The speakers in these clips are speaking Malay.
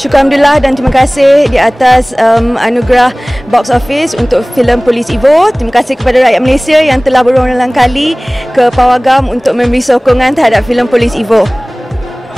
syukur Alhamdulillah dan terima kasih di atas um, anugerah box office untuk filem Polis Evo. Terima kasih kepada rakyat Malaysia yang telah berulang-ulang kali ke Pawagam untuk memberi sokongan terhadap filem Polis Evo.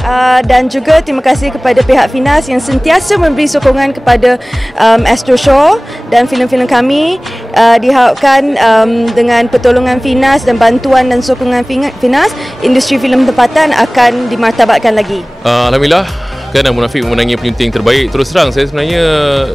Uh, dan juga terima kasih kepada pihak Finas yang sentiasa memberi sokongan kepada um, Astro Show dan filem-filem kami uh, diharapkan um, dengan pertolongan Finas dan bantuan dan sokongan Finas industri filem tempatan akan dimartabatkan lagi. Uh, Alhamdulillah kan Munafik memenangi penyunting terbaik. Terus terang saya sebenarnya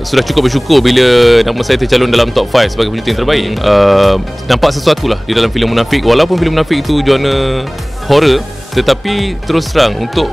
sudah cukup bersyukur bila nama saya tercalon dalam top 5 sebagai penyunting terbaik. Uh, nampak sesuatu lah di dalam filem Munafik. Walaupun filem Munafik itu genre horror tetapi terus terang untuk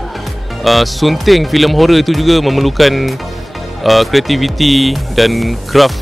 uh, sunting filem horror itu juga memerlukan uh, kreativiti dan craft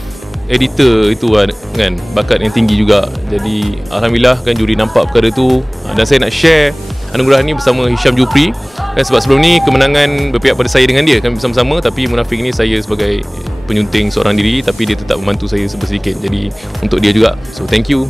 editor itu kan bakat yang tinggi juga. Jadi alhamdulillah kan juri nampak perkara itu uh, dan saya nak share anugerah ini bersama Hisham Jupri kan sebab sebelum ni kemenangan berpihak pada saya dengan dia kan bersama-sama tapi munafik ini saya sebagai penyunting seorang diri tapi dia tetap membantu saya sedikit jadi untuk dia juga so thank you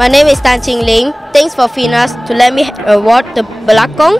My name is Tan Ching Ling. Thanks for Finas to let me award the Belakong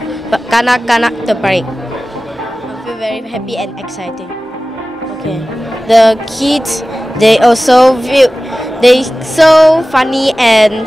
Kanak-Kanak Terbaik. I feel very happy and excited. Okay. The kids, they also feel, they so funny and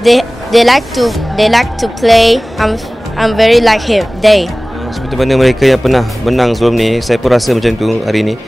they they like to they like to play. I'm I'm very like him. They. Seperti mana mereka yang pernah menang sebelum ni, saya pun rasa macam tu hari ni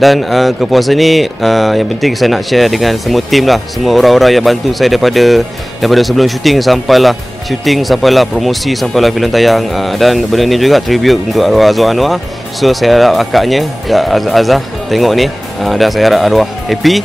dan uh, kepuasan ni uh, yang penting saya nak share dengan semua tim lah semua orang-orang yang bantu saya daripada daripada sebelum syuting sampailah syuting sampailah promosi sampailah filem tayang uh, dan benda ni juga tribute untuk arwah Azwar Anwar so saya harap akaknya ya, Azah, Azah tengok ni uh, dan saya harap arwah happy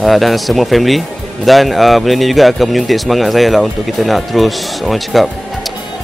uh, dan semua family dan uh, benda ni juga akan menyuntik semangat saya lah untuk kita nak terus orang cakap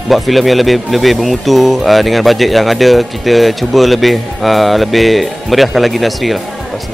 buat filem yang lebih lebih bermutu uh, dengan bajet yang ada kita cuba lebih uh, lebih meriahkan lagi industri lah.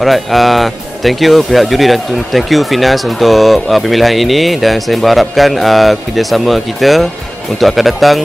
Alright, uh, thank you pihak juri dan thank you Finas untuk uh, pemilihan ini dan saya berharapkan uh, kerjasama kita untuk akan datang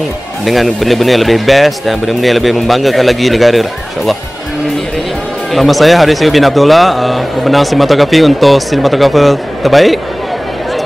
dengan benda-benda yang lebih best dan benda-benda yang lebih membanggakan lagi negara lah insyaAllah. Nama saya Haris bin Abdullah, uh, pemenang sinematografi untuk sinematografer terbaik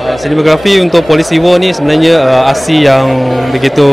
Uh, sinematografi untuk Polis Evo ni sebenarnya uh, aksi yang begitu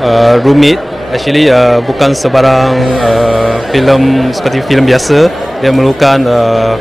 uh, rumit. Actually uh, bukan sebarang uh, filem seperti filem biasa. Dia memerlukan uh,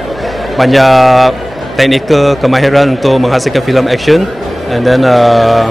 banyak teknikal kemahiran untuk menghasilkan filem action. And then uh,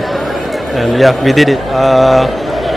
and yeah we did it. Uh,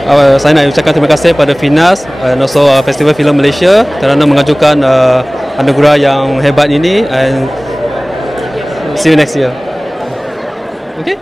uh, saya nak ucapkan terima kasih pada Finas and also uh, Festival Film Malaysia kerana mengajukan uh, anugerah yang hebat ini. And See you next year. Okay.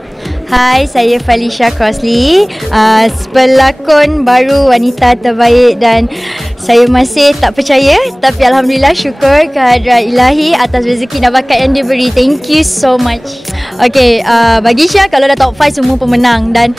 Hai, saya Felicia Crossley, uh, pelakon baru wanita terbaik dan saya masih tak percaya tapi Alhamdulillah syukur kehadrat ilahi atas rezeki dan bakat yang diberi. Thank you so much. Okay, uh, bagi Syah kalau dah top 5 semua pemenang dan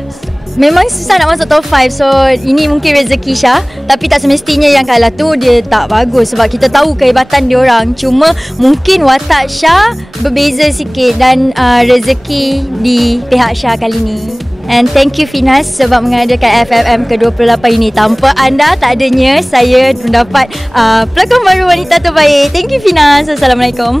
Memang susah nak masuk top 5 So ini mungkin rezeki Syah Tapi tak semestinya yang kalah tu Dia tak bagus Sebab kita tahu kehebatan dia orang Cuma mungkin watak Syah Berbeza sikit Dan uh, rezeki di pihak Syah kali ni And thank you Finas sebab mengadakan FFM ke-28 ini. Tanpa anda tak adanya saya mendapat uh, pelakon baru wanita terbaik. Thank you Finas. Assalamualaikum.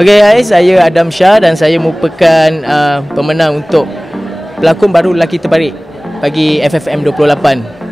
Okay guys, saya Adam Shah dan saya merupakan uh, pemenang untuk pelakon baru lelaki terbaik bagi FFM 28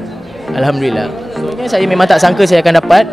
Alhamdulillah. Sebenarnya saya memang tak sangka saya akan dapat.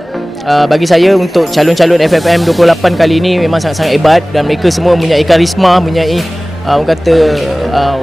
Uh, bagi saya untuk calon-calon FFM 28 kali ini memang sangat-sangat hebat dan mereka semua mempunyai karisma mempunyai uh, orang kata uh,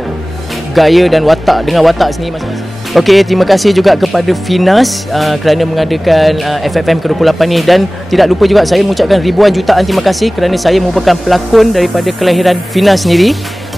gaya dan watak dengan watak sendiri masing-masing. Okey, terima kasih juga kepada Finas uh, kerana mengadakan uh, FFM ke-28 ni dan tidak lupa juga saya mengucapkan ribuan jutaan terima kasih kerana saya merupakan pelakon daripada kelahiran Finas sendiri.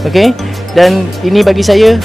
Okey. Dan ini bagi saya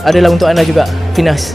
adalah untuk anda juga, Finas.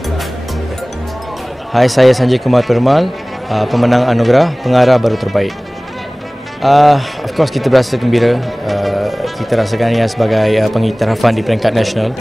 Hai, saya Sanjay Kumar Permal, uh, pemenang anugerah pengarah baru terbaik. Uh, of course kita berasa gembira. Uh, kita rasakan ia sebagai uh, pengiktirafan di peringkat nasional.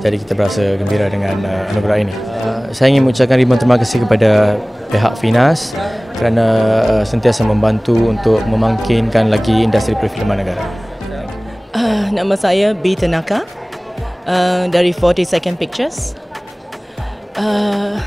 Jadi kita berasa gembira dengan uh, anugerah ini. Uh, saya ingin mengucapkan ribuan terima kasih kepada pihak Finas kerana uh, sentiasa membantu untuk memangkinkan lagi industri perfilman negara. Uh, nama saya B Tanaka. Uh, dari 40 Second Pictures uh,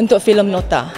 untuk filem Nota.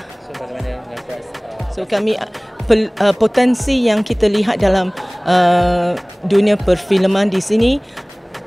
So kami uh, potensi yang kita lihat dalam uh, dunia perfilman di sini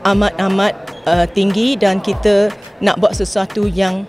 amat-amat uh, tinggi dan kita nak buat sesuatu yang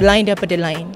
lain daripada lain.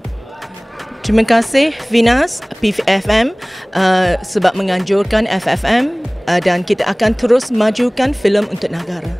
Terima kasih Vinas PFM uh, sebab menganjurkan FFM uh, dan kita akan terus majukan filem untuk negara.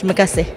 Terima kasih.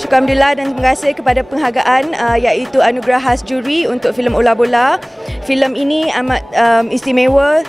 Syukur Alhamdulillah dan terima kasih kepada penghargaan uh, iaitu Anugerah Khas Juri untuk filem Ola Bola. Filem ini amat um, istimewa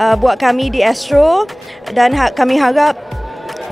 uh, buat kami di Astro dan ha- kami harap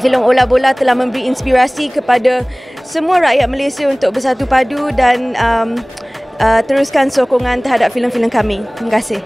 filem Ola Bola telah memberi inspirasi kepada semua rakyat Malaysia untuk bersatu padu dan um, uh, teruskan sokongan terhadap filem-filem kami. Terima kasih.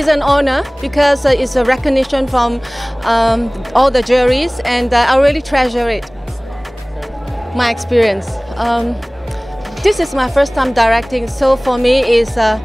It's an honor because uh, it's a recognition from um, all the juries, and uh, I really treasure it. My experience. Um, this is my first time directing, so for me is uh,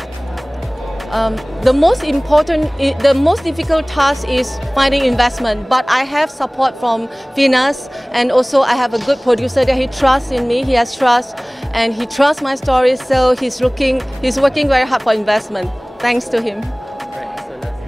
um, the most important, the most difficult task is finding investment. But I have support from Finas, and also I have a good producer that he trusts in me. He has trust, and he trusts my story. So he's looking, he's working very hard for investment. Thanks to him.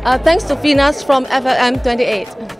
Uh, thanks to Finas from FFM 28.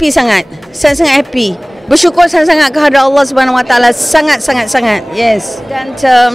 happy sangat. Sangat-sangat happy. Bersyukur sangat-sangat kehadrat Allah Subhanahu Wa Taala. Sangat-sangat sangat. Yes. Dan um,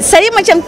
saya macam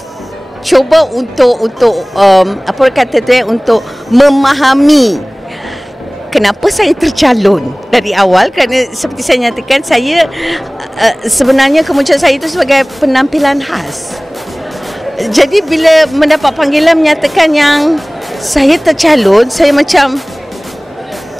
cuba untuk untuk um, apa kata tu eh, untuk memahami kenapa saya tercalon dari awal kerana seperti saya nyatakan saya uh, sebenarnya kemunculan saya itu sebagai penampilan khas. Jadi bila mendapat panggilan menyatakan yang saya tercalon, saya macam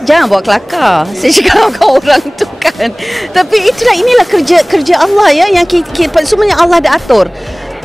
jangan buat kelakar. Saya cakap kau orang tu kan. Tapi itulah inilah kerja kerja Allah ya yang kita, kita semuanya Allah dah atur.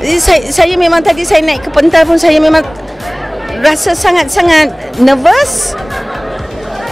Jadi Saya, saya memang tadi saya naik ke pentas pun saya memang rasa sangat-sangat nervous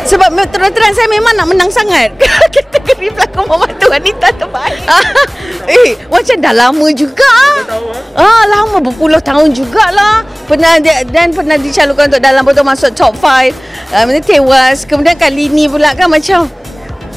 sebab me- terus terang saya memang nak menang sangat. Kategori pelakon pembantu wanita terbaik eh macam dah lama juga. Ah lama berpuluh tahun jugalah. Pernah dan pernah dicalonkan untuk dalam betul masuk top 5 uh, tewas. Kemudian kali ni pula kan macam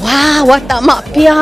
wah watak mak pia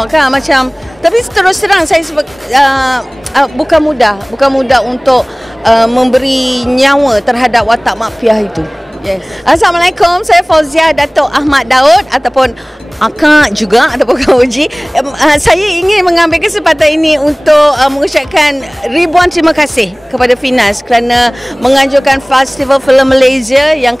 kan macam tapi terus terang saya sebab uh, uh, bukan mudah. Bukan mudah untuk uh, memberi nyawa terhadap watak mak pia itu Yes. Assalamualaikum. Saya Fauzia Datuk Ahmad Daud ataupun Akak juga ataupun Kak Uji. Um, uh, saya ingin mengambil kesempatan ini untuk uh, mengucapkan ribuan terima kasih kepada Finas kerana menganjurkan Festival Film Malaysia yang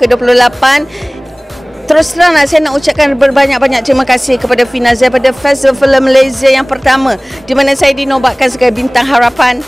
ke-28 Terus terang lah, saya nak ucapkan berbanyak-banyak terima kasih kepada Finas daripada Festival Film Malaysia yang pertama di mana saya dinobatkan sebagai bintang harapan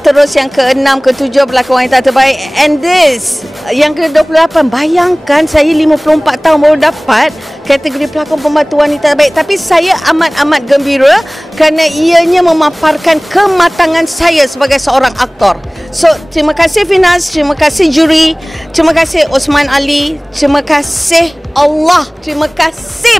Terus yang ke-6, ke-7 pelakon wanita terbaik. And this Yang ke-28 Bayangkan saya 54 tahun baru dapat Kategori pelakon pembantu wanita terbaik. Tapi saya amat-amat gembira Kerana ianya memaparkan kematangan saya sebagai seorang aktor. So, terima kasih Finas Terima kasih juri Terima kasih Osman Ali Terima kasih Allah Terima kasih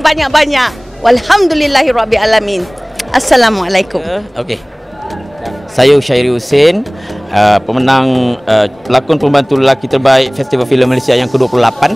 banyak-banyak. Walhamdulillahirrabbilalamin Assalamualaikum. Okey. Saya Syairi Hussein, uh, pemenang uh, pelakon pembantu lelaki terbaik Festival Filem Malaysia yang ke-28.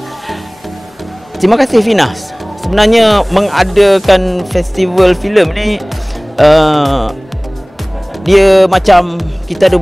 Terima kasih Finas. Sebenarnya mengadakan festival filem ni uh, dia macam kita ada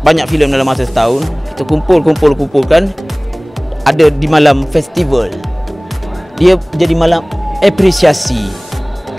banyak filem dalam masa setahun. Kita kumpul kumpul kumpulkan ada di malam festival. Dia jadi malam apresiasi.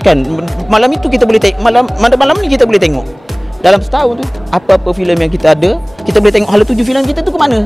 Kan malam itu kita boleh tengok malam malam ni kita boleh tengok dalam setahun tu apa-apa filem yang kita ada kita boleh tengok hala tuju filem kita tu ke mana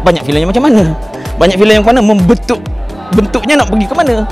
banyak filem yang macam mana banyak filem yang mana membentuk bentuknya nak pergi ke mana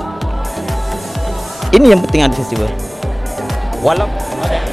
ini yang penting ada festival walau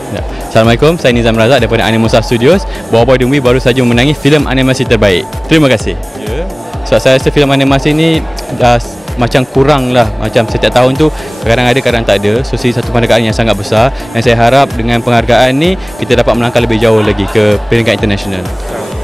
Ya. Assalamualaikum, saya Nizam Razak daripada Animusa Studios. Bawa Boy Dumbi baru saja memenangi filem animasi terbaik. Terima kasih. Ya. Sebab saya rasa filem animasi ni s- macam kurang lah. Macam setiap tahun tu Kadang ada kadang tak ada. So ini satu penghargaan yang sangat besar. Dan saya harap dengan penghargaan ni Kita dapat melangkah lebih jauh lagi Ke peringkat international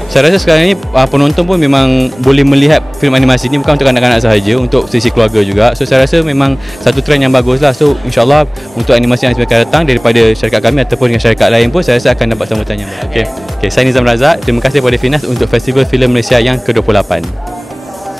Saya rasa sekarang ni uh, Penonton pun memang Boleh melihat filem animasi ni. Bukan untuk anak-anak sahaja Untuk sisi keluarga juga. So saya rasa memang Satu trend yang bagus lah. So insyaAllah Untuk animasi yang akan datang Daripada syarikat kami Ataupun dengan syarikat lain pun Saya rasa akan dapat sambutan yang baik okay. okay, Saya Nizam Razak. Terima kasih kepada Finas Untuk Festival Filem Malaysia yang ke-28.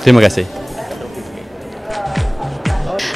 Terima kasih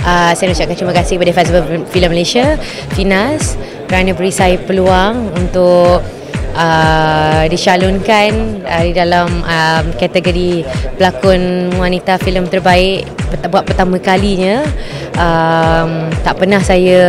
Uh, saya nak ucapkan terima kasih kepada Festival Filem Malaysia, Finas kerana beri saya peluang untuk uh, dicalonkan uh, di dalam um, kategori pelakon wanita filem terbaik buat pertama kalinya. Um, tak pernah saya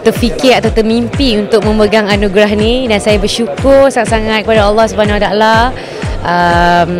terfikir atau termimpi untuk memegang anugerah ni dan saya bersyukur sangat-sangat kepada Allah Subhanahu Wa Taala. Um,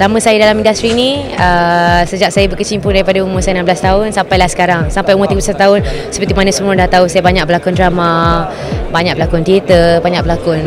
selama saya dalam industri ni uh, sejak saya berkecimpung daripada umur saya 16 tahun sampailah sekarang. Sampai umur 31 tahun seperti mana semua dah tahu saya banyak berlakon drama banyak berlakon teater banyak berlakon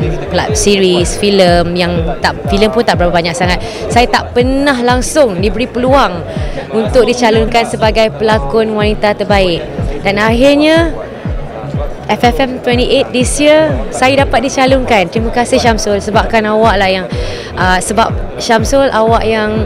series filem yang tak filem pun tak berapa banyak sangat. Saya tak pernah langsung diberi peluang untuk dicalonkan sebagai pelakon wanita terbaik. Dan akhirnya FFM 28 this year saya dapat dicalonkan. Terima kasih Syamsul sebabkan awak lah yang uh, sebab Syamsul awak yang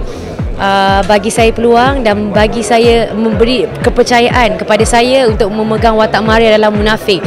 uh, bagi saya peluang dan bagi saya memberi kepercayaan kepada saya untuk memegang watak Maria dalam Munafik.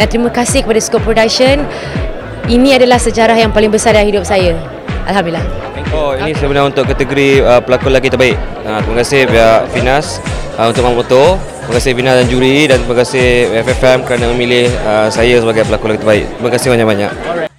Dan terima kasih kepada Scope Production. Ini adalah sejarah yang paling besar dalam hidup saya. Alhamdulillah. Oh, ini sebenarnya untuk kategori uh, pelakon lelaki terbaik. Uh, terima kasih pihak Finas uh, untuk memfoto. Terima kasih Bina dan juri dan terima kasih FFM kerana memilih uh, saya sebagai pelakon lelaki terbaik. Terima kasih banyak-banyak.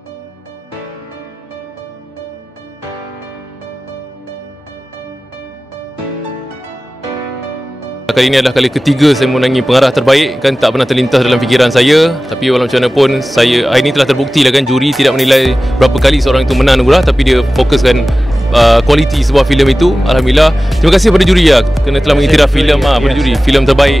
Kali ini adalah kali ketiga saya menangi pengarah terbaik. Kan tak pernah terlintas dalam fikiran saya. Tapi walau macam mana pun saya hari ini telah terbukti lah kan juri tidak menilai berapa kali seorang itu menang anugerah. Tapi dia fokuskan uh, kualiti sebuah filem itu. Alhamdulillah. Terima kasih kepada juri ya kerana telah mengiktiraf filem ah pada juri. filem terbaik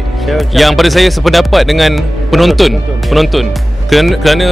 yang pada saya sependapat dengan penonton. Penonton kerana, kerana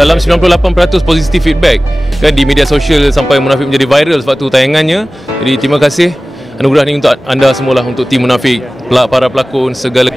dalam 98% positif feedback kan di media sosial sampai Munafik menjadi viral sewaktu tayangannya. Jadi terima kasih anugerah ini untuk anda semualah untuk tim Munafik para pelakon segala.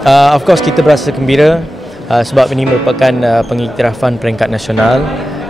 Uh, of course kita berasa gembira uh, sebab ini merupakan uh, pengiktirafan peringkat nasional.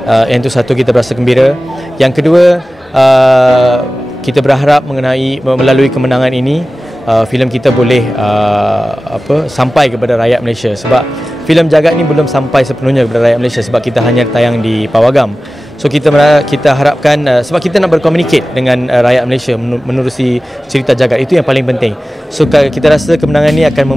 Uh, yang itu satu kita berasa gembira. Yang kedua uh, kita berharap mengenai melalui kemenangan ini uh, filem kita boleh uh, apa sampai kepada rakyat Malaysia. Sebab filem jagat ini belum sampai sepenuhnya kepada rakyat Malaysia sebab kita hanya tayang di Pawagam So kita kita harapkan uh, sebab kita nak berkomunikasi dengan uh, rakyat Malaysia menerusi cerita jagat itu yang paling penting. So kita rasa kemenangan ini akan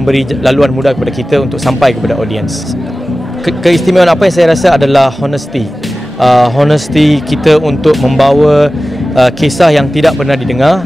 memberi laluan mudah kepada kita untuk sampai kepada audiens. Ke keistimewaan apa yang saya rasa adalah honesty. Uh, honesty kita untuk membawa uh, kisah yang tidak pernah didengar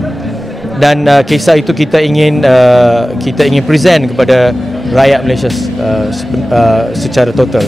dan uh, kisah itu kita ingin uh, kita ingin present kepada rakyat Malaysia uh, uh, secara total.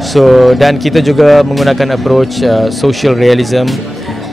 So dan kita juga menggunakan approach uh, social realism.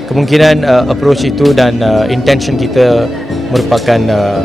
Kemungkinan uh, approach itu dan uh, intention kita merupakan uh,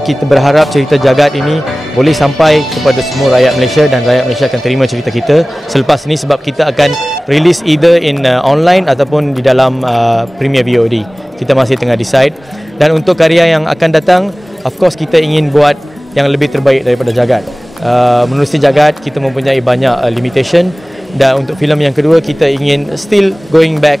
kita berharap cerita jagat ini boleh sampai kepada semua rakyat Malaysia dan rakyat Malaysia akan terima cerita kita selepas ini sebab kita akan release either in uh, online ataupun di dalam uh, Premiere VOD. Kita masih tengah decide. Dan untuk karya yang akan datang, of course kita ingin buat yang lebih terbaik daripada jagat. Uh, menerusi jagat kita mempunyai banyak uh, limitation. Dan untuk filem yang kedua kita ingin still going back.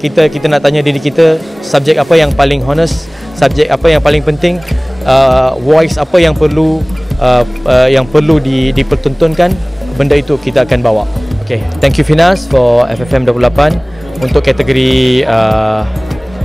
Kita kita nak tanya diri kita subjek apa yang paling honest subjek apa yang paling penting uh, voice apa yang perlu uh, uh, yang perlu di, dipertontonkan. Benda itu kita akan bawa. Okay thank you Finas for FFM 28 untuk kategori uh,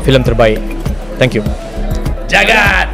filem terbaik. Thank you. Jagat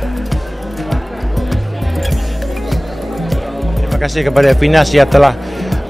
kasih kepada Finas yang telah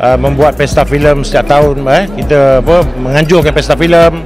uh, membuat pesta filem setiap tahun eh. Kita apa menganjurkan pesta filem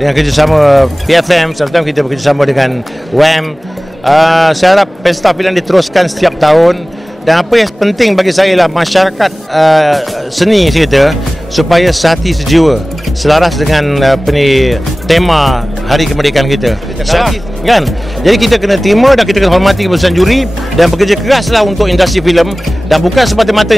dengan kerjasama PFM serta kita bekerjasama dengan WAM uh, saya harap pesta filem diteruskan setiap tahun. Dan apa yang penting bagi saya lah masyarakat uh, seni kita supaya sehati sejiwa selaras dengan apa ni tema hari kemerdekaan kita. Sehati, kan? Jadi kita kena terima dan kita kena hormati keputusan juri dan bekerja keraslah untuk industri filem dan bukan semata-mata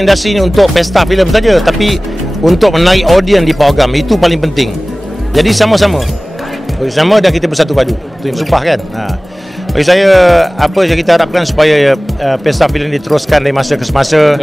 industri ini untuk pesta filem saja tapi untuk menarik audiens di program itu paling penting. Jadi sama-sama. Bersama dan kita bersatu padu. Itu yang sumpah kan? Ha. Bagi saya apa yang kita harapkan supaya uh, pesta filem diteruskan dari masa ke semasa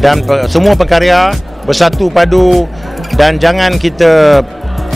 dan pe- semua pengkarya bersatu padu dan jangan kita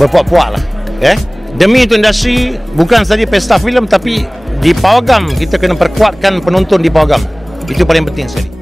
berpuak-puak lah eh? demi itu industri bukan saja pesta filem tapi di Pawagam kita kena perkuatkan penonton di Pawagam itu paling penting sekali